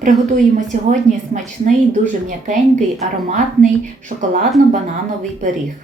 Приготуємо сьогодні смачний, дуже м'якенький, ароматний шоколадно-банановий пиріг.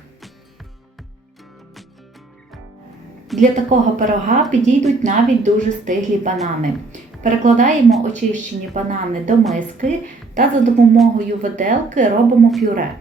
Для такого пирога підійдуть навіть дуже стиглі банани. Перекладаємо очищені банани до миски та за допомогою виделки робимо пюре.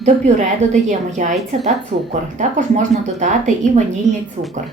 До пюре додаємо яйця та цукор. Також можна додати і ванільний цукор.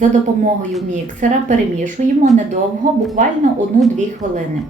За допомогою міксера перемішуємо недовго, буквально 1-2 хвилини.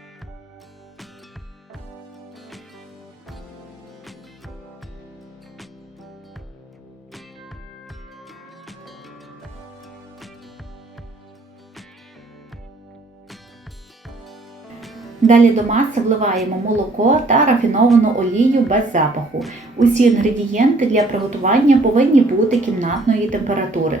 Далі до маси вливаємо молоко та рафіновану олію без запаху. Усі інгредієнти для приготування повинні бути кімнатної температури.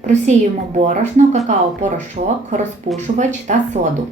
Просіюємо борошно, какао-порошок, розпушувач та соду.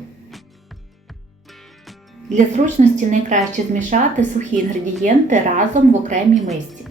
Для зручності найкраще змішати сухі інгредієнти разом в окремій мисці.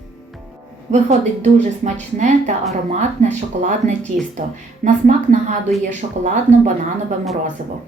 Виходить дуже смачне та ароматне шоколадне тісто. На смак нагадує шоколадно-бананове морозиво.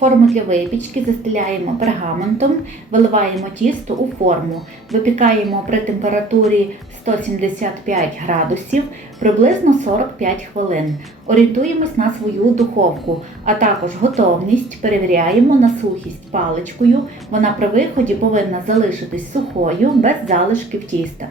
Форму для випічки застеляємо пергаментом, виливаємо тісто у форму, випікаємо при температурі 175 градусів приблизно 45 хвилин. Орієнтуємось на свою духовку, а також готовність перевіряємо на сухість паличкою. Вона при виході повинна залишитись сухою без залишків тіста.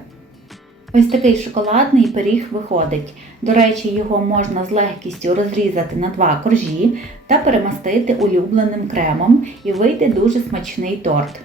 Ось такий шоколадний пиріг виходить. До речі, його можна з легкістю розрізати на два коржі та перемастити улюбленим кремом і вийде дуже смачний торт.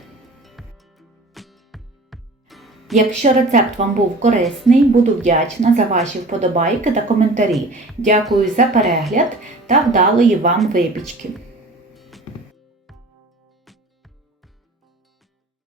Якщо рецепт вам був корисний, буду вдячна за ваші вподобайки та коментарі. Дякую за перегляд та вдалої вам випічки!